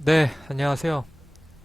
네, 안녕하세요.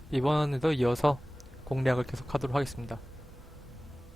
이번에도 이어서 공략을 계속 하도록 하겠습니다.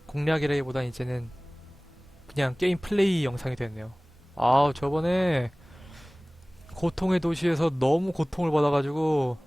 공략이라기보단 이제는 그냥 게임 플레이 영상이 됐네요. 아, 저번에 고통의 도시에서 너무 고통을 받아가지고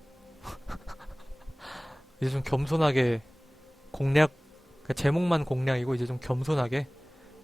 이제 좀 겸손하게 공략, 그 제목만 공략이고 이제 좀 겸손하게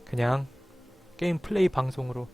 그냥 게임 플레이 방송으로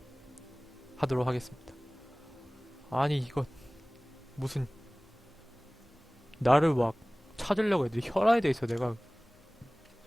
하도록 하겠습니다. 아니, 이거 무슨 나를 막 찾으려고 애들이 혈안이 돼 있어 내가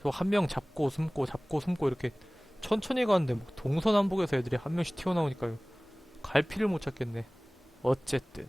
한 명 잡고 숨고 잡고 숨고 이렇게 천천히 가는데 뭐 동서남북에서 애들이 한 명씩 튀어나오니까요. 갈피를 못 찾겠네. 어쨌든.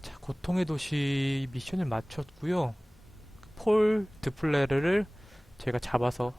자 고통의 도시 미션을 마쳤고요. 폴 드플레르를 제가 잡아서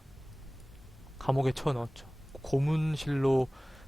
감옥에 쳐넣었죠. 고문실로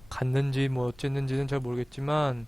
갔는지 뭐 어쨌는지는 잘 모르겠지만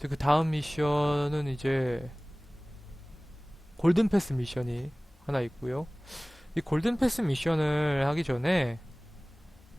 그 다음 미션은 이제 골든패스 미션이 하나 있고요. 이 골든패스 미션을 하기 전에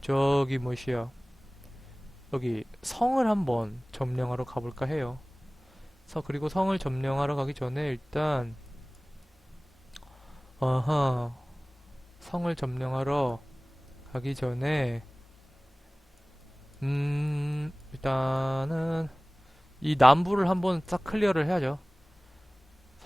저기 뭐시야 여기 성을 한번 점령하러 가볼까 해요. 서 그리고 성을 점령하러 가기 전에 일단 아하 성을 점령하러 가기 전에 음 일단은 이 남부를 한번 싹 클리어를 해야죠.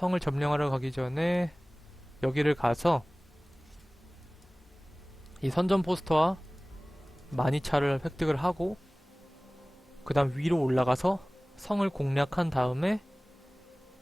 성을 점령하러 가기 전에 여기를 가서 이 선전 포스터와 마니차를 획득을 하고 그 다음 위로 올라가서 성을 공략한 다음에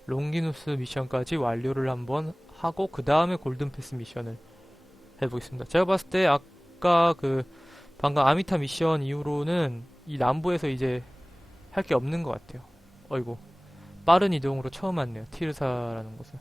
롱기누스 미션까지 완료를 한번 하고 그 다음에 골든패스 미션을 해보겠습니다. 제가 봤을 때 아까 그 방금 아미타 미션 이후로는 이 남부에서 이제 할 게 없는 것 같아요. 어이구 빠른 이동으로 처음 왔네요. 티르사라는 곳은.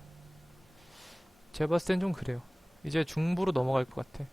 제가 봤을 땐 좀 그래요. 이제 중부로 넘어갈 것 같아.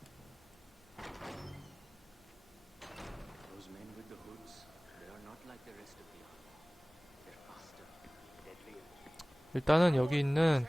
일단은 여기 있는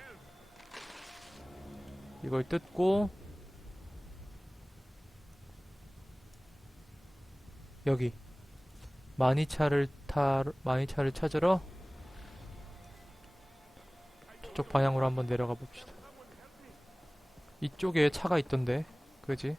이걸 뜯고 여기 마니차를 타 마니차를 찾으러 저쪽 방향으로 한번 내려가 봅시다. 이쪽에 차가 있던데, 그지?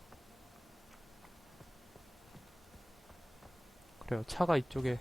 그래요, 차가 이쪽에.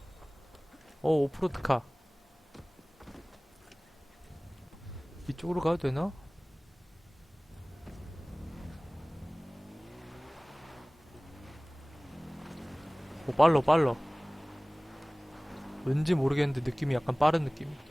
어, 오프로드 카. 이쪽으로 가도 되나? 오, 빨라, 빨라. 왠지 모르겠는데 느낌이 약간 빠른 느낌.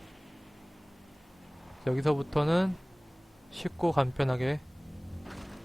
여기서부터는 쉽고 간편하게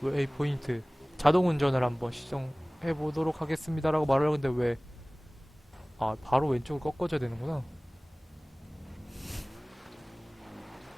웨이포인트 자동 운전을 한번 시정해 보도록 하겠습니다 라고 말을 하는데 왜 아, 바로 왼쪽으로 꺾어져야 되는구나.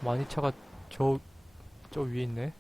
마니차가 저, 저 위에 있네.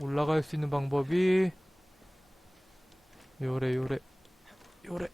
올라갈 수 있는 방법이 요래 요래 요래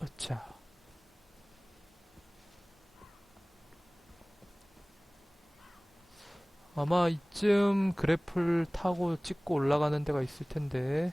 어차 아마 이쯤 그래플 타고 찍고 올라가는 데가 있을 텐데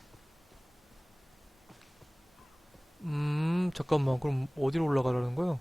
음 잠깐만 그럼 어디로 올라가라는 거요?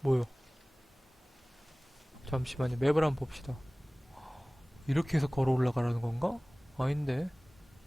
뭐요? 잠시만요 맵을 한번 봅시다 이렇게 해서 걸어 올라가라는 건가? 아닌데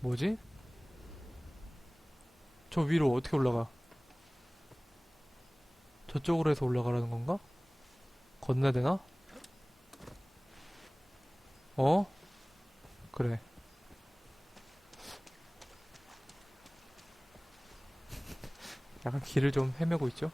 뭐지? 저 위로 어떻게 올라가? 저쪽으로 해서 올라가라는 건가? 건너야 되나? 어? 그래. 약간 길을 좀 헤매고 있죠?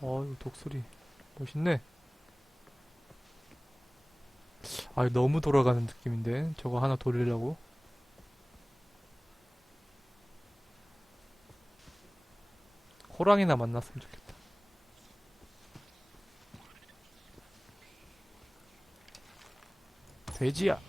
어, 이 독수리. 멋있네. 아, 너무 돌아가는 느낌인데? 저거 하나 돌리려고. 호랑이나 만났으면 좋겠다. 돼지야.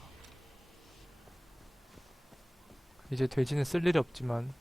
이제 돼지는 쓸 일이 없지만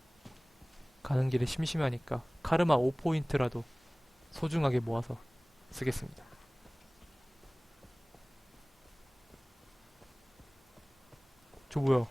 가는 길에 심심하니까 카르마 5포인트라도 소중하게 모아서 쓰겠습니다. 저 뭐야?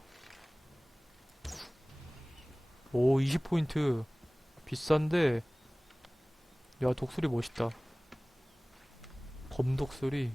오, 20포인트. 비싼데 야 독수리 멋있다 검독수리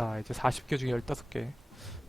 자 이제 40개 중에 15개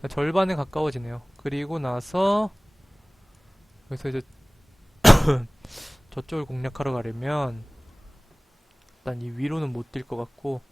절반에 가까워지네요 그리고 나서 그래서 이제 저쪽을 공략하러 가려면 일단 이 위로는 못 뛸 것 같고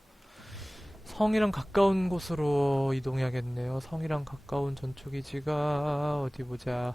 성이랑 가까운 곳으로 이동해야겠네요. 성이랑 가까운 전초기지가 어디 보자.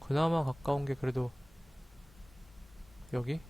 그나마 가까운 게 그래도 여기?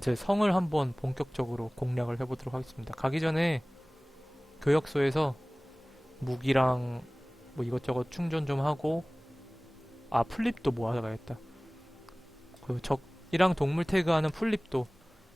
이제 성을 한번 본격적으로 공략을 해보도록 하겠습니다. 가기 전에 교역소에서 무기랑 뭐 이것저것 충전 좀 하고 아 풀립도 모아가야겠다. 그 적이랑 동물 태그하는 풀립도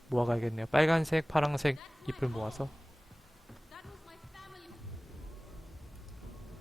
모아가야겠네요. 빨간색, 파랑색 잎을 모아서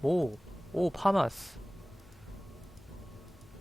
오, 오 파마스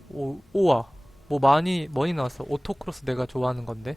오, 오와 뭐 많이 많이 나왔어. 오토크로스 내가 좋아하는 건데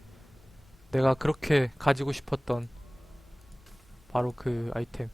내가 그렇게 가지고 싶었던 바로 그 아이템.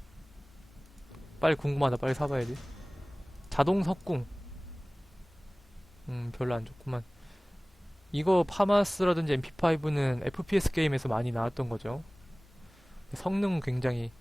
빨리 궁금하다. 빨리 사봐야지. 자동 석궁. 음, 별로 안 좋구만. 이거 파마스라든지 MP5는 FPS 게임에서 많이 나왔던 거죠. 성능은 굉장히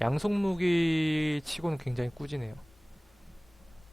양속 무기 치고는 굉장히 꾸지네요.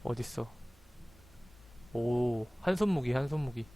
어딨어? 오, 한손 무기, 한손 무기.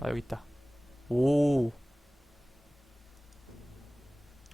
아, 여기 있다. 오.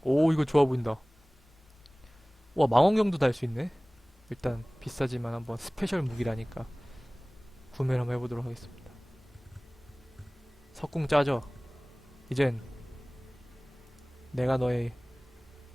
오, 이거 좋아 보인다. 와, 망원경도 달 수 있네. 일단 비싸지만 한번 스페셜 무기라니까 구매를 한번 해보도록 하겠습니다. 석궁 짜져. 이젠 내가 너의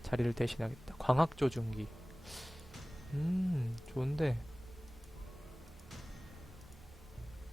자리를 대신하겠다. 광학 조준기. 음, 좋은데.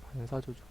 반사 조준기.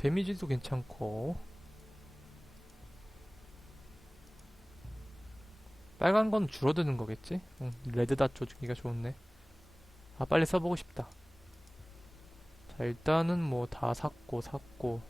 데미지도 괜찮고. 빨간 건 줄어드는 거겠지? 응, 레드닷 조준기가 좋네. 아, 빨리 써보고 싶다. 자, 일단은 뭐 다 샀고, 샀고.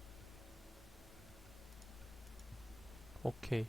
오케이.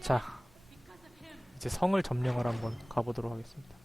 자, 이제 성을 점령하러 한번 가보도록 하겠습니다.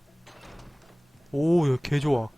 오, 야, 개 좋아.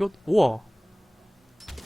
뼈, 우와.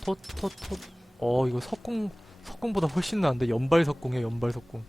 톳, 톳, 톳. 어, 이거 석궁, 석궁보다 훨씬 나은데? 연발 석궁이야 연발 석궁.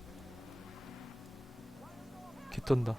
개쩐다.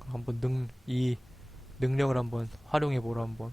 한번 능, 이 능력을 한번 활용해보러 한번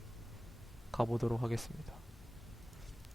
가보도록 하겠습니다.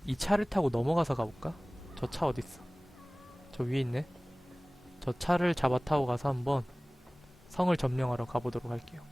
이 차를 타고 넘어가서 가볼까? 저 차 어딨어? 저 위에 있네. 저 차를 잡아 타고 가서 한번 성을 점령하러 가보도록 할게요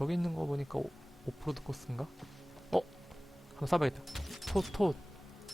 저기 있는 거 보니까 오, 오프로드 코스인가? 어? 한번 쏴봐야겠다. 톳, 톳,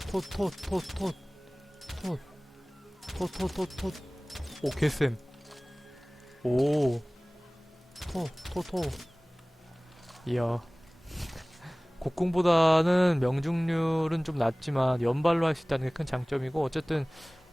톳, 톳, 톳, 톳, 톳, 톳, 톳, 톳, 톳. 오, 개쌤. 오, 톳, 톳, 톳. 이야. 곡궁보다는 명중률은 좀 낮지만 연발로 할 수 있다는 게 큰 장점이고 어쨌든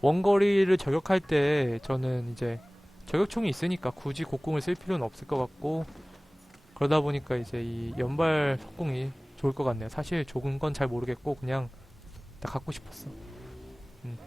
원거리를 저격할 때 저는 이제 저격총이 있으니까 굳이 곡궁을 쓸 필요는 없을 것 같고 그러다 보니까 이제 이 연발 석궁이 좋을 것 같네요. 사실 좋은 건 잘 모르겠고 그냥 나 갖고 싶었어. 음.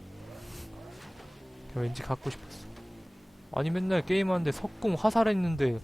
왠지 갖고 싶었어. 아니 맨날 게임하는데 석궁 화살했는데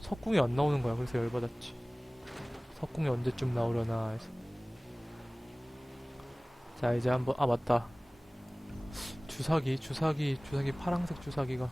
석궁이 안 나오는 거야. 그래서 열받았지. 석궁이 언제쯤 나오려나 해서. 자 이제 한번 아 맞다. 주사기 주사기 주사기 파랑색 주사기가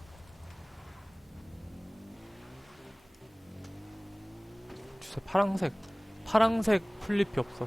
주사 파랑색 파랑색 풀잎이 없어.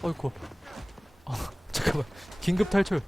어이쿠. 아, 잠깐만. 긴급 탈출.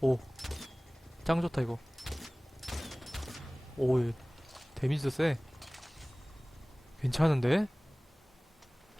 오. 짱 좋다, 이거. 오, 예. 데미지도 세. 괜찮은데?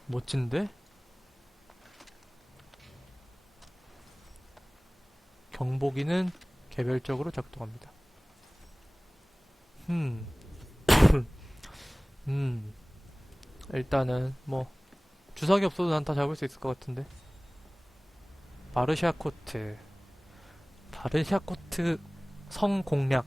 멋진데? 경보기는 개별적으로 작동합니다. 음. 음. 일단은 뭐 주사기 없어도 난 다 잡을 수 있을 것 같은데. 바르샤 코트. 바르샤 코트 성 공략.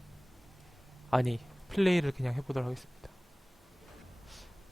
아니, 플레이를 그냥 해보도록 하겠습니다.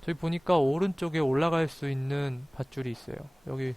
저기 보니까 오른쪽에 올라갈 수 있는 밧줄이 있어요. 여기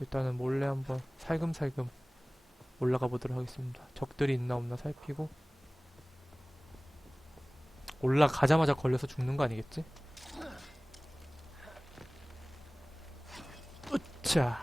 일단은 몰래 한번 살금살금 올라가 보도록 하겠습니다. 적들이 있나 없나 살피고 올라가자마자 걸려서 죽는 거 아니겠지? 으차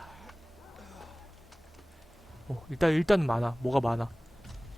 오, 일단 일단 많아 뭐가 많아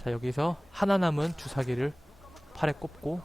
자 여기서 하나 남은 주사기를 팔에 꼽고.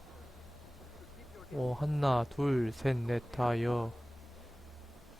오 하나 둘 셋 넷 다여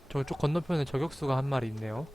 저쪽 건너편에 저격수가 한 마리 있네요.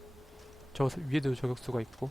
저 위에도 저격수가 있고.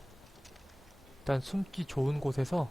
일단 숨기 좋은 곳에서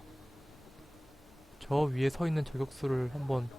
저 위에 서 있는 저격수를 한번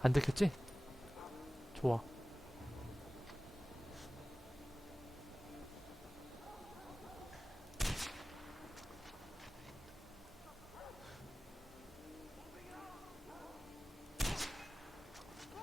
안 들켰지? 좋아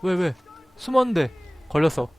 왜 왜? 숨었는데. 걸렸어.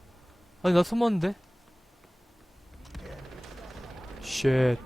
아니 나 숨었는데? 쉣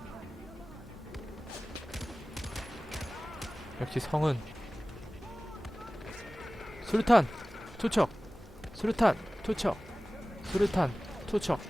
역시 성은. 수류탄 투척. 수류탄 투척. 수류탄 투척.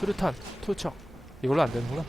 수류탄 투척. 이걸로 안 되는구나.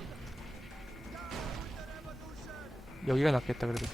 여기가 낫겠다 그래도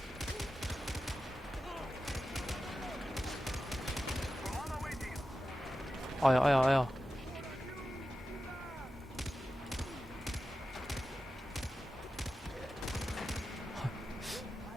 아야 아야 아야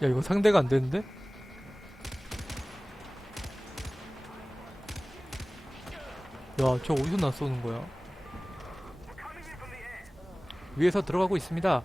야 이거 상대가 안 되는데? 야, 저 어디서 나 쏘는 거야? 위에서 들어가고 있습니다.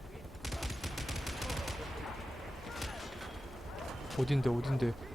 어딘데, 어딘데?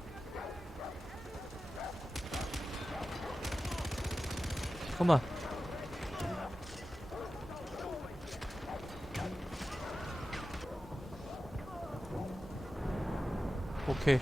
잠깐만. 오케이.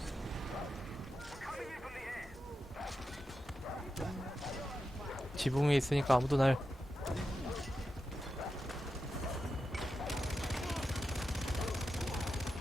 지붕 위에 있으니까 아무도 날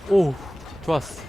오, 좋았어.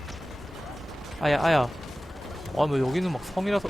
아야, 아야. 아, 뭐 여기는 막 성이라서,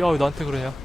야, 왜 나한테 그러냐?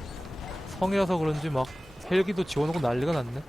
성이라서 그런지 막 헬기도 지워놓고 난리가 났네.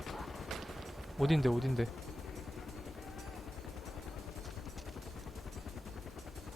어딘데, 어딘데?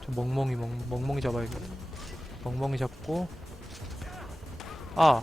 저 멍멍이, 멍, 멍멍이 잡아야겠다. 멍멍이 잡고, 아!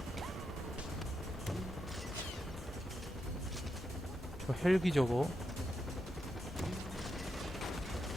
저 헬기 저거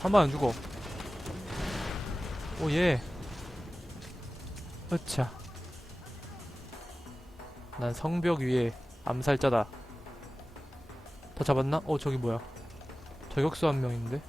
한 번 안 죽어 오예 으차 난 성벽 위에 암살자다. 더 잡았나? 어 저기 뭐야? 저격수 한 명인데?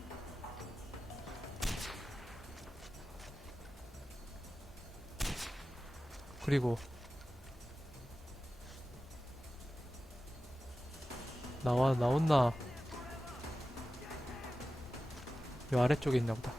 그리고 나와 나온나? 요 아래쪽에 있나 보다.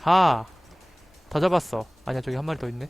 하! 다 잡았어. 아니야 저기 한 마리 더 있네.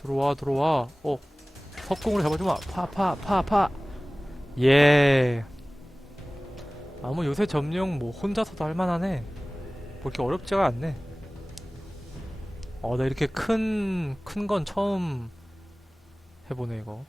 들어와 들어와. 어 석궁으로 잡아주마 파파 파파. 예. 아무 요새 점령 뭐 혼자서도 할만하네. 뭐 이렇게 어렵지가 않네. 어, 나 이렇게 큰, 큰 건 처음 해보네, 이거.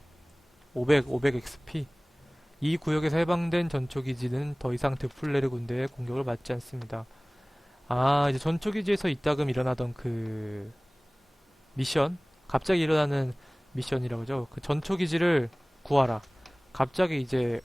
500, 500 XP. 이 구역에서 해방된 전초기지는 더 이상 드플레르 군대의 공격을 받지 않습니다. 아, 이제 전초기지에서 이따금 일어나던 그, 미션? 갑자기 일어나는 미션이라고 그러죠. 그 전초기지를 구하라. 갑자기 이제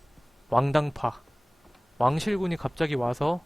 왕당파, 왕실군이 갑자기 와서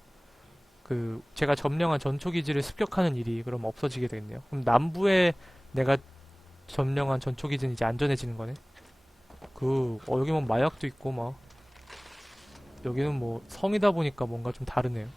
그 제가 점령한 전초기지를 습격하는 일이 그럼 없어지게 되겠네요. 그럼 남부에 내가 점령한 전초기지는 이제 안전해지는 거네. 그 어, 여기 뭐 마약도 있고 막. 여기는 뭐 성이다 보니까 뭔가 좀 다르네요.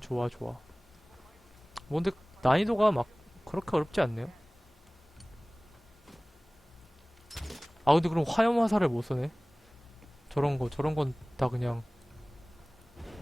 좋아 좋아. 뭐 근데 난이도가 막 그렇게 어렵지 않네요? 아 근데 그럼 화염 화살을 못 쏘네? 저런 거 저런 건 다 그냥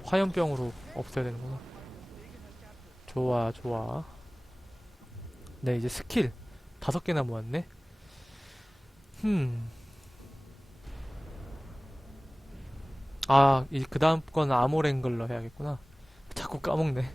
화염병으로 없애야 되는구나. 좋아 좋아. 네 이제 스킬 다섯 개나 모았네 흠 아, 이, 그 다음 건 아모랭글러 해야겠구나. 자꾸 까먹네.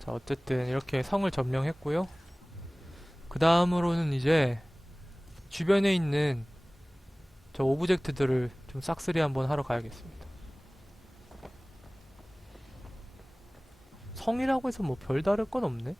자, 어쨌든 이렇게 성을 점령했고요. 그 다음으로는 이제 주변에 있는 저 오브젝트들을 좀 싹쓸이 한번 하러 가야겠습니다. 성이라고 해서 뭐 별다를 건 없네?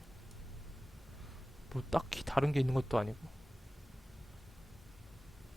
뭐 딱히 다른 게 있는 것도 아니고.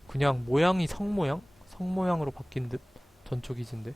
그냥 모양이 성 모양? 성 모양으로 바뀐 듯 전초 기지인데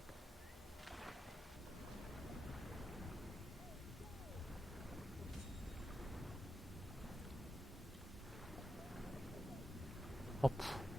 어프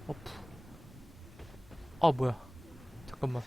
어프 아 뭐야 잠깐만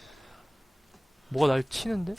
뭐가 날 치는데?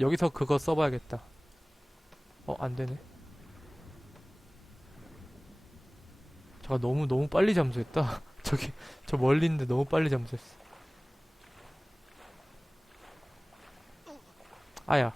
여기서 그거 써봐야겠다 어 안 되네 제가 너무 너무 빨리 잠수했다. 저기 저 멀리 있는데 너무 빨리 잠수했어. 아야.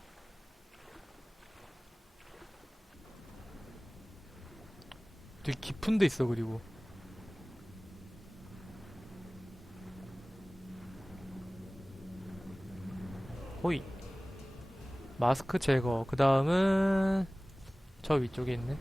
되게 깊은 데 있어 그리고. 호이. 마스크 제거. 그 다음은 저 위쪽에 있네.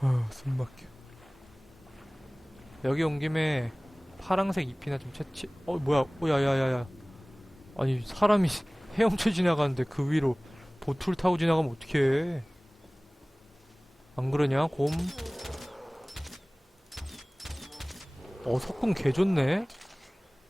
어, 숨 막혀. 여기 온 김에 파랑색 잎이나 좀 채취. 어, 뭐야? 어, 야, 야, 야, 야. 아니, 사람이 헤엄쳐 지나가는데 그 위로 보툴 타고 지나가면 어떡해. 안 그러냐, 곰? 어, 석궁 개 좋네?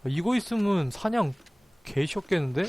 이거 있으면 사냥 개 쉬웠겠는데?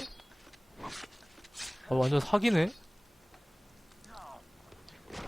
아, 완전 사기네?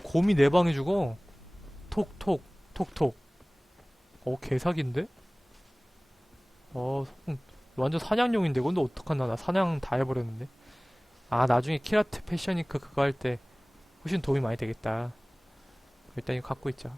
곰이 내 방에 죽어. 톡톡 톡톡. 어 개사기인데? 어 음, 완전 사냥용인데 근데 어떡하나 나 사냥 다 해버렸는데. 아 나중에 키라트 패셔니크 그거 할 때 훨씬 도움이 많이 되겠다. 일단 이거 갖고 있자.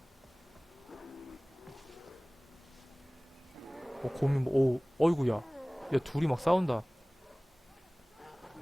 어 곰이 뭐, 오 어이구야. 야 둘이 막 싸운다.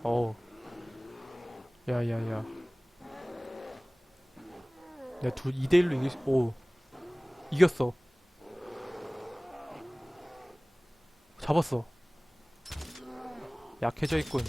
어. 야야야. 내가 둘 2대1로 이길 수, 오. 이겼어. 잡았어. 약해져 있군.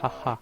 하하.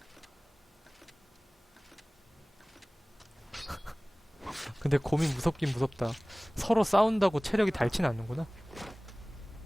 근데 곰이 무섭긴 무섭다. 서로 싸운다고 체력이 닳진 않는구나.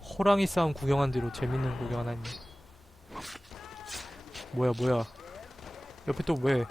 호랑이 싸움 구경한 뒤로 재밌는 구경 하나 있네. 뭐야, 뭐야. 옆에 또 왜?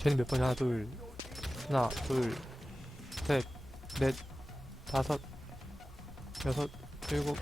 쟤는 몇 번이야? 하나, 둘, 하나, 둘, 셋, 넷, 다섯, 여섯, 일곱,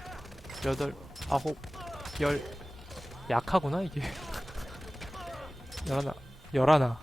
여덟, 아홉, 열. 약하구나, 이게. 열하나, 열하나,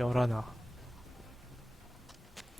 열하나.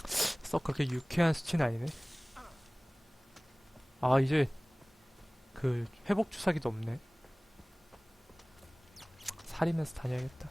썩 그렇게 유쾌한 수치는 아니네. 아, 이제, 그, 회복 주사기도 없네. 살이면서 다녀야겠다.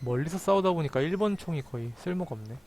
멀리서 싸우다 보니까 1번 총이 거의 쓸모가 없네.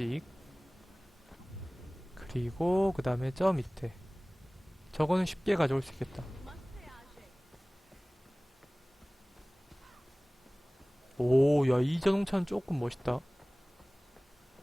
찍. 그리고 그 다음에 저 밑에. 저거는 쉽게 가져올 수 있겠다. 오, 야, 이 자동차는 조금 멋있다.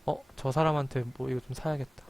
어, 저 사람한테 뭐 이거 좀 사야겠다.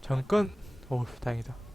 잠깐. 어우, 다행이다.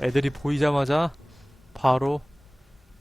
애들이 보이자마자 바로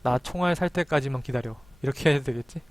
나 총알 살 때까지만 기다려. 이렇게 해야 되겠지?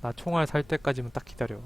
나 총알 살 때까지만 딱 기다려.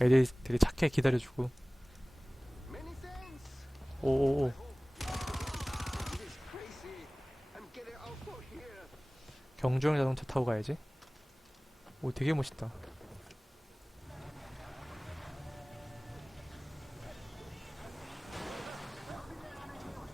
애들이 되게 착해 기다려주고. 오오오. 경주형 자동차 타고 가야지. 오, 되게 멋있다.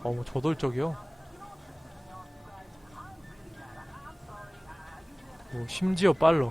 어머, 저돌적이요? 오, 심지어 빨러.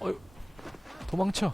어휴, 도망쳐.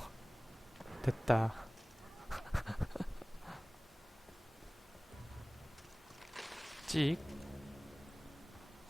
됐다. 찍.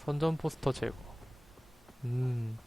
선전 포스터 제거. 음.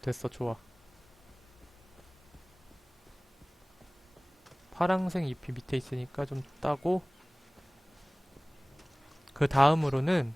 됐어, 좋아. 파랑색 잎이 밑에 있으니까 좀 따고. 그 다음으로는,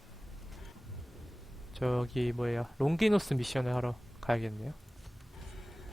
저기, 뭐야, 롱기노스 미션을 하러 가야겠네요.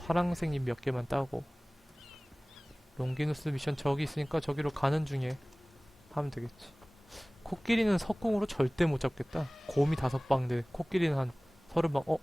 파랑색 잎 몇 개만 따고. 롱기노스 미션 저기 있으니까 저기로 가는 중에 하면 되겠지. 코끼리는 석궁으로 절대 못 잡겠다. 곰이 다섯 방인데 코끼리는 한 서른 방. 어?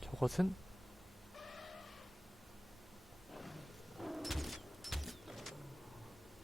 저것은?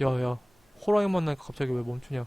야야 호랑이 만나니까 갑자기 왜 멈추냐?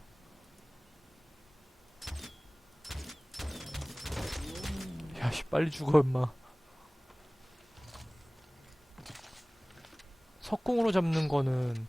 야씨 빨리 죽어 임마. 석궁으로 잡는 거는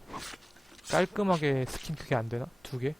깔끔하게 스킨 그게 안 되나? 두 개?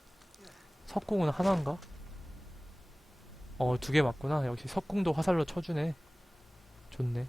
석궁은 하나인가? 어, 두 개 맞구나. 역시 석궁도 화살로 쳐주네. 좋네.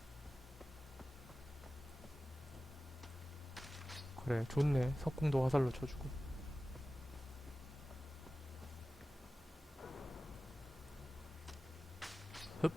그래, 좋네. 석궁도 화살로 쳐주고. 흡.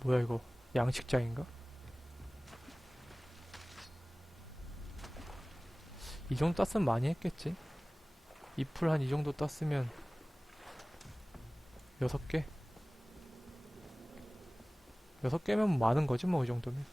뭐야, 이거. 양식장인가? 이 정도 땄으면 많이 했겠지? 잎을 한 이 정도 땄으면 여섯 개? 여섯 개면 많은 거지 뭐 이 정도면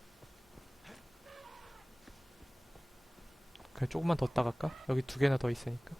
그래 조금만 더 따갈까? 여기 두 개나 더 있으니까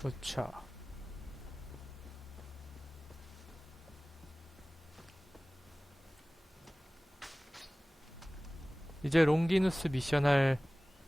그렇죠 이제 롱기누스 미션 할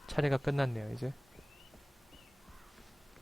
차례가 끝났네요, 이제.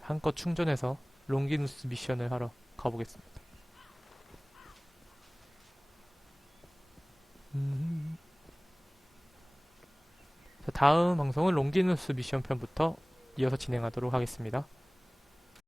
한껏 충전해서 롱기누스 미션을 하러 가보겠습니다. 음. 자, 다음 방송은 롱기누스 미션 편부터 이어서 진행하도록 하겠습니다.